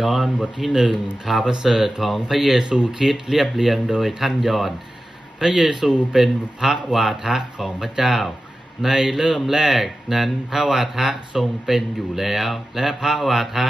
ย้อนบทที่หนึ่งข่าวประเสริฐของพระเยซูคริสต์เรียบเรียงโดยท่านยอน พระเยซูเป็นพระวาทะของพระเจ้า ในเริ่มแรกนั้นพระวาทะทรงเป็นอยู่แล้ว และพระวาทะ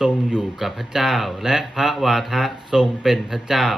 ทรงอยู่กับพระเจ้า และพระวาทะทรงเป็นพระเจ้า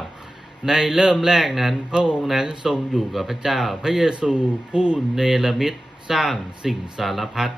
ในเริ่มแรกนั้น พระองค์นั้นทรงอยู่กับพระเจ้า พระเยซูผู้เนรมิตสร้างสิ่งสารพัด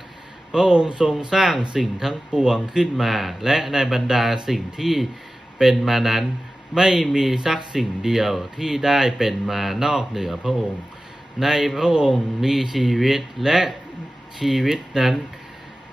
พระองค์ทรงสร้างสิ่งทั้งปวงขึ้นมา และในบรรดาสิ่งที่เป็นมานั้นไม่มีสักสิ่งเดียวที่ได้เป็นมานอกเหนือพระองค์ ในพระองค์มีชีวิตและชีวิตนั้น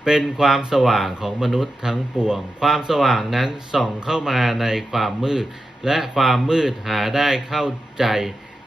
เป็นความสว่างของมนุษย์ทั้งปวง ความสว่างนั้นส่องเข้ามาในความมืด และความมืดหาได้เข้าใจ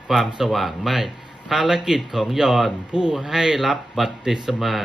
ความสว่างไม่ ภารกิจของยอนผู้ให้รับบัติศมา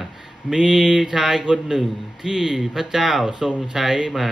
มีชายคนหนึ่งที่พระเจ้าทรงใช้มา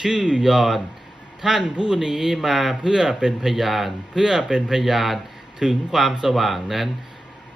ชื่อยอน ท่านผู้นี้มาเพื่อเป็นพยาน เพื่อเป็นพยานถึงความสว่างนั้น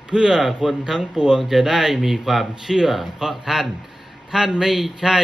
เพื่อคนทั้งปวงจะได้มีความเชื่อ เพราะท่าน ท่านไม่ใช่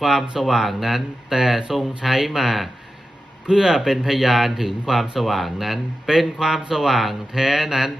ความสว่างนั้น แต่ทรงใช้มาเพื่อเป็นพยานถึงความสว่างนั้น เป็นความสว่างแท้นั้น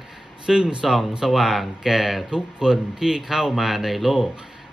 ซึ่งส่องสว่างแก่ทุกคนที่เข้ามาในโลก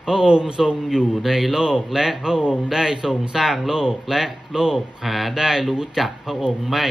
พระองค์ทรงอยู่ในโลกและพระองค์ได้ทรงสร้างโลกและโลกหาได้รู้จักพระองค์ไม่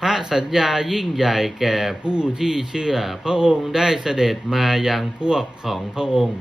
พระสัญญายิ่งใหญ่แก่ผู้ที่เชื่อ พระองค์ได้เสด็จมายังพวกของพระองค์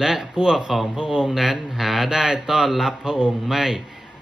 และพวกของพระองค์นั้นหาได้ต้อนรับพระองค์ไม่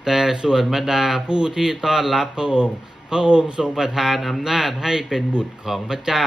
แต่ส่วนบรรดาผู้ที่ต้อนรับพระองค์ พระองค์ทรงประทานอำนาจให้เป็นบุตรของพระเจ้า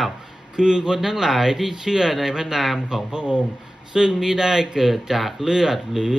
คือคนทั้งหลายที่เชื่อในพระนามของพระองค์ ซึ่งมิได้เกิดจากเลือดหรือ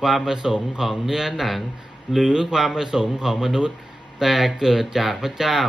ความประสงค์ของเนื้อหนัง หรือความประสงค์ของมนุษย์ แต่เกิดจากพระเจ้า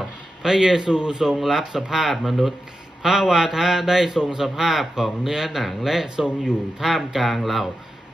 พระเยซูทรงรับสภาพมนุษย์ พระวาทะได้ทรงสภาพของเนื้อหนังและทรงอยู่ท่ามกลางเรา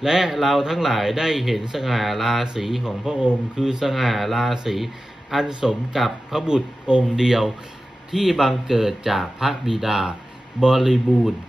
และเราทั้งหลายได้เห็นสง่าราศีของพระองค์ คือสง่าราศี อันสมกับพระบุตรองค์เดียวที่บังเกิดจากพระบิดาบริบูรณ์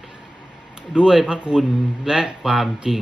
ด้วยพระคุณและความจริง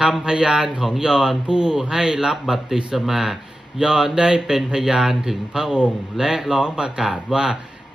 คำพยานของยอนผู้ให้รับบัติศมายอนได้เป็นพยานถึงพระองค์ และร้องประกาศว่า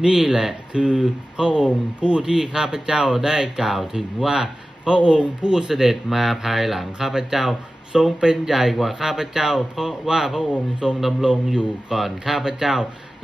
นี่แหละคือพระองค์ผู้ที่ข้าพเจ้าได้กล่าวถึงว่า พระองค์ผู้เสด็จมาภายหลังข้าพเจ้า ทรงเป็นใหญ่กว่าข้าพเจ้า เพราะว่าพระองค์ทรงดำรงอยู่ก่อนข้าพเจ้า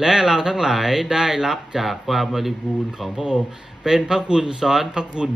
และเราทั้งหลายได้รับจากความบริบูรณ์ของพระองค์ เป็นพระคุณซ้อนพระคุณ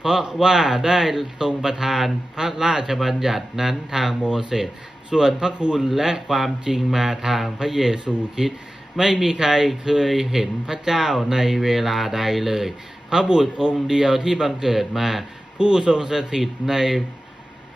เพราะว่าได้ทรงประทานพระราชบัญญัตินั้นทางโมเสสส่วนพระคุณและความจริงมาทางพระเยซูคริสต์ไม่มีใครเคยเห็นพระเจ้าในเวลาใดเลย พระบุตรองค์เดียวที่บังเกิดมา ผู้ทรงสถิตใน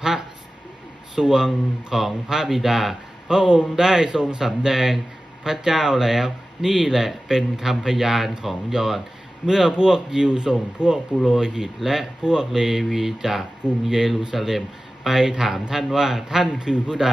พระ สวงของพระบิดา พระองค์ได้ทรงสำแดงพระเจ้าแล้ว นี่แหละเป็นคำพยานของยอน เมื่อพวกยิวส่งพวกปุโรหิตและพวกเลวีจากกรุงเยรูซาเล็ม ไปถามท่านว่าท่านคือผู้ใด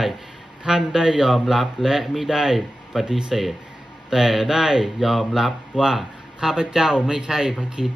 ท่านได้ยอมรับและไม่ได้ปฏิเสธ แต่ได้ยอมรับว่าข้าพเจ้าไม่ใช่พระคิด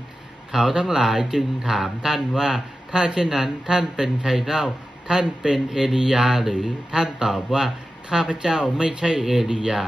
เขาทั้งหลายจึงถามท่านว่า ถ้าเช่นนั้นท่านเป็นใครเล่า ท่านเป็นเอลียาหรือท่านตอบว่าข้าพเจ้าไม่ใช่เอลียา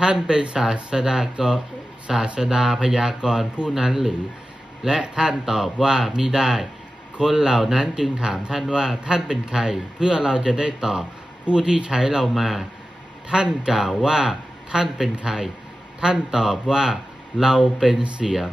ท่านเป็นศาสดากศาสดาพยากรณ์ผู้นั้นหรือ และท่านตอบว่ามิได้ คนเหล่านั้นจึงถามท่านว่าท่านเป็นใคร เพื่อเราจะได้ตอบผู้ที่ใช้เรามา ท่านกล่าวว่าท่านเป็นใคร ท่านตอบว่าเราเป็นเสียง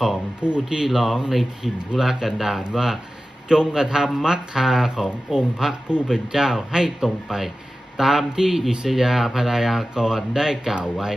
ของผู้ที่ร้องในถิ่นทุรกันดารว่า จงกระทำมัคคาขององค์พระผู้เป็นเจ้าให้ตรงไป ตามที่อิสยาห์พยากรได้กล่าวไว้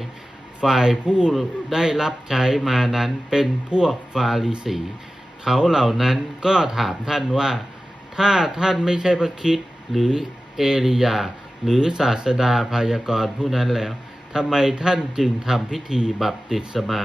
ฝ่ายผู้ได้รับใช้มานั้นเป็นพวกฟาริสี เขาเหล่านั้นก็ถามท่านว่า ถ้าท่านไม่ใช่พระคิดหรือเอลียา หรือศาสดาพยากรผู้นั้นแล้วทำไมท่านจึงทำพิธีบัพติศมา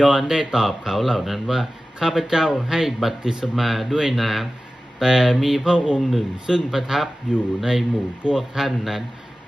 ยอนได้ตอบเขาเหล่านั้นว่า ข้าพเจ้าให้บัติศมาด้วยน้ำแต่มีพระองค์หนึ่งซึ่งประทับอยู่ในหมู่พวกท่านนั้น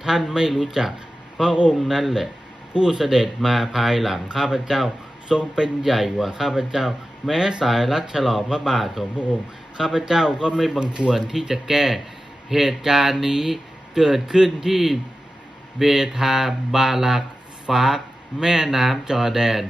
ท่านไม่รู้จักพระองค์นั่นแหละ ผู้เสด็จมาภายหลังข้าพเจ้าทรงเป็นใหญ่กว่าข้าพเจ้า แม้สายรัดฉลองพระบาทของพระองค์ ข้าพเจ้าก็ไม่บังควรที่จะแก้ เหตุการณ์นี้เกิดขึ้นที่เบธาบาลักฟากแม่น้ำจอแดน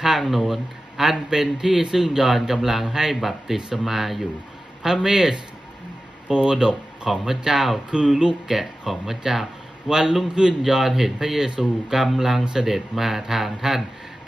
ข้างโน้น อันเป็นที่ซึ่งยอนกำลังให้บัพติศมาอยู่ พระเมสโปดกของพระเจ้าคือลูกแกะของพระเจ้า วันรุ่งขึ้นยอนเห็นพระเยซูกำลังเสด็จมาทางท่าน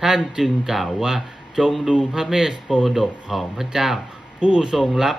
ท่านจึงกล่าวว่าจงดูพระเมสโปดกของพระเจ้า ผู้ทรงรับ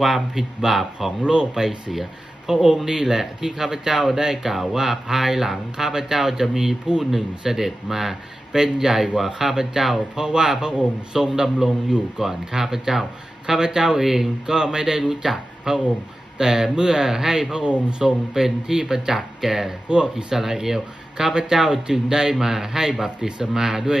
ความผิดบาปของโลกไปเสีย พระองค์นี่แหละที่ข้าพเจ้าได้กล่าวว่าภายหลังข้าพเจ้าจะมีผู้หนึ่งเสด็จมา เป็นใหญ่กว่าข้าพเจ้า เพราะว่าพระองค์ทรงดำรงอยู่ก่อนข้าพเจ้า ข้าพเจ้าเองก็ไม่ได้รู้จักพระองค์ แต่เมื่อให้พระองค์ทรงเป็นที่ประจักษ์แก่พวกอิสราเอล ข้าพเจ้าจึงได้มาให้บัพติศมาด้วย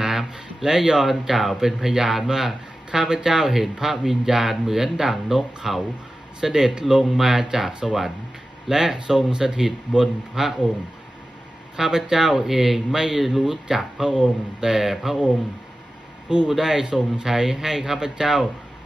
น้ำและยอนกล่าวเป็นพยานว่าข้าพเจ้าเห็นพระวิญญาณเหมือนดั่งนกเขา เสด็จลงมาจากสวรรค์ และทรงสถิตบนพระองค์ ข้าพเจ้าเองไม่รู้จักพระองค์ แต่พระองค์ผู้ได้ทรงใช้ให้ข้าพเจ้า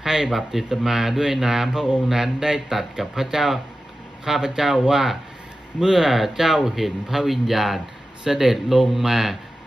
ให้บัพติศมาด้วยน้ำพระองค์นั้นได้ตัดกับพระเจ้าข้าพเจ้าว่า เมื่อเจ้าเห็นพระวิญญาณเสด็จลงมา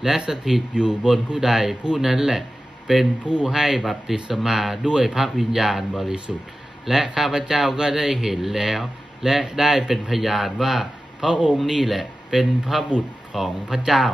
และสถิตอยู่บนผู้ใดผู้นั้นแหละเป็นผู้ให้บัพติศมาด้วยพระวิญญาณบริสุทธิ์ และข้าพเจ้าก็ได้เห็นแล้ว และได้เป็นพยานว่าพระองค์นี่แหละ เป็นพระบุตรของพระเจ้า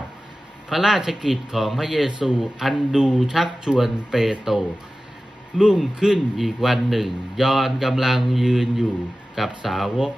พระราชกิจของพระเยซูอันดูชักชวนเปโตรรุ่งขึ้นอีกวันหนึ่ง ยอนกำลังยืนอยู่กับสาวก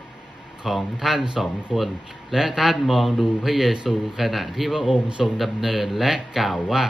ของท่านสองคน และท่านมองดูพระเยซูขณะที่พระองค์ทรงดำเนินและกล่าวว่า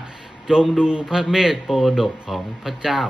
จงดูพระเมธโปรดกของพระเจ้า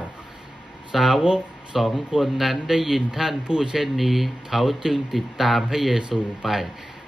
สาวกสองคนนั้นได้ยินท่านผู้เช่นนี้ เขาจึงติดตามพระเยซูไป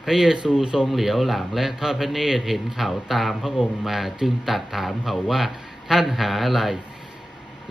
พระเยซูทรงเหลียวหลังและทอดพระเนตรเห็นเขาตามพระองค์มาจึงตัดถามเขาว่าท่านหาอะไร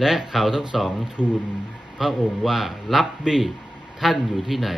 และเขาทั้งสองทูลพระองค์ว่ารับบี้ท่านอยู่ที่ไหน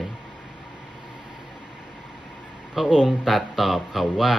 พระองค์ตัดตอบเขาว่า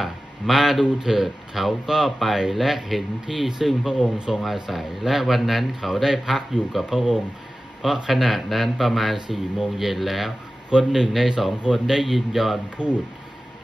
มาดูเถิดเขาก็ไปและเห็นที่ซึ่งพระองค์ทรงอาศัย และวันนั้นเขาได้พักอยู่กับพระองค์ เพราะขณะนั้นประมาณสี่โมงเย็นแล้ว คนหนึ่งในสองคนได้ยินยอนพูด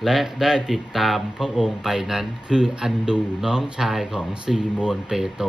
และได้ติดตามพระองค์ไปนั้น คืออันดูน้องชายของซีโมนเปโตร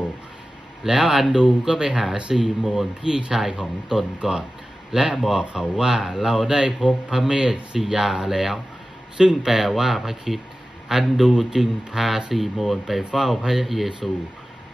แล้วอันดูก็ไปหาซีโมนพี่ชายของตนก่อน และบอกเขาว่าเราได้พบพระเมสสิยาแล้ว ซึ่งแปลว่าพระคิด อันดูจึงพาซีโมนไปเฝ้าพระเยซู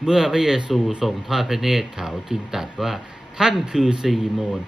เมื่อพระเยซูทรงทอดพระเนตรเขาจึงตรัสว่า ท่านคือซีโมน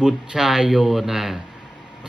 บุตรชายโยนา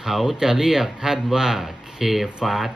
เขาจะเรียกท่านว่าเคฟาส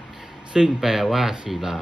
ซึ่งแปลว่าศิลา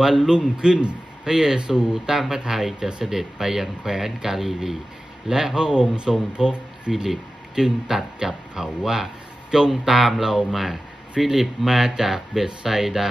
วันรุ่งขึ้น พระเยซูตั้งพระทัยจะเสด็จไปยังแคว้นกาลิลี และพระองค์ทรงพบฟิลิปจึงตัดกับเขาว่า จงตามเรามา ฟิลิปมาจากเบตไซดา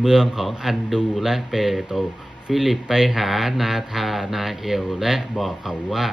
เมืองของอันดูและเปโตรฟิลิปไปหานาธานาเอลและบอกเขาว่า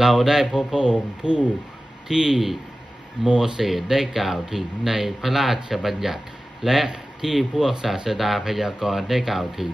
เราได้พบพระองค์ผู้ที่ โมเสสได้กล่าวถึงในพระราชบัญญัติ และที่พวกศาสดาพยากรณ์ได้กล่าวถึง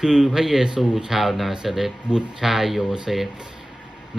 คือพระเยซูชาวนาซาเรตบุตรชายโยเซฟ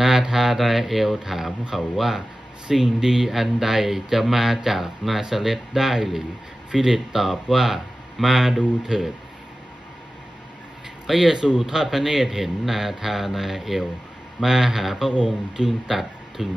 นาธานาเอลถามเขาว่า สิ่งดีอันใดจะมาจากนาซาเรตได้หรือ ฟิลิปตอบว่ามาดูเถิด พระเยซูทอดพระเนตรเห็นนาธานาเอล มาหาพระองค์จึงตัดถึง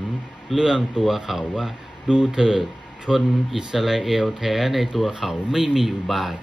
เรื่องตัวเขาว่า ดูเถิดชนอิสราเอลแท้ในตัวเขาไม่มีอุบาย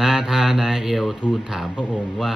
นาธานาเอลทูลถามพระองค์ว่า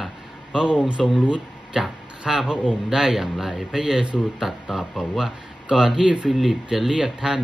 พระองค์ทรงรู้จักข้าพระองค์ได้อย่างไร พระเยซูตรัดตอบเขาว่า ก่อนที่ฟิลิปจะเรียกท่าน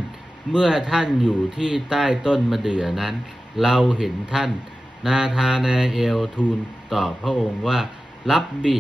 เมื่อท่านอยู่ที่ใต้ต้นมะเดื่อนั้น เราเห็นท่าน นาธานาเอลทูลตอบพระองค์ว่า รับบิ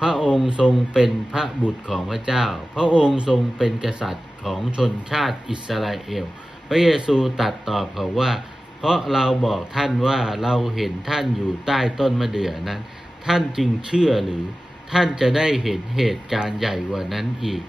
พระองค์ทรงเป็นพระบุตรของพระเจ้า พระองค์ทรงเป็นกษัตริย์ของชนชาติอิสราเอล พระเยซูตรัดตอบเขาว่า เพราะเราบอกท่านว่าเราเห็นท่านอยู่ใต้ต้นมะเดื่อนั้น ท่านจึงเชื่อหรือ ท่านจะได้เห็นเหตุการณ์ใหญ่กว่านั้นอีก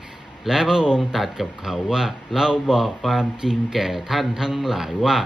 และพระองค์ตรัดกับเขาว่า เราบอกความจริงแก่ท่านทั้งหลายว่า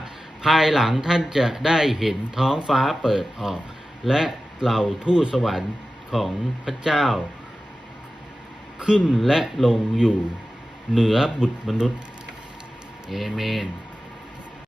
ภายหลังท่านจะได้เห็นท้องฟ้าเปิดออก และเหล่าทูตสวรรค์ ของพระเจ้า ขึ้นและลงอยู่เหนือบุตรมนุษย์ เอเมน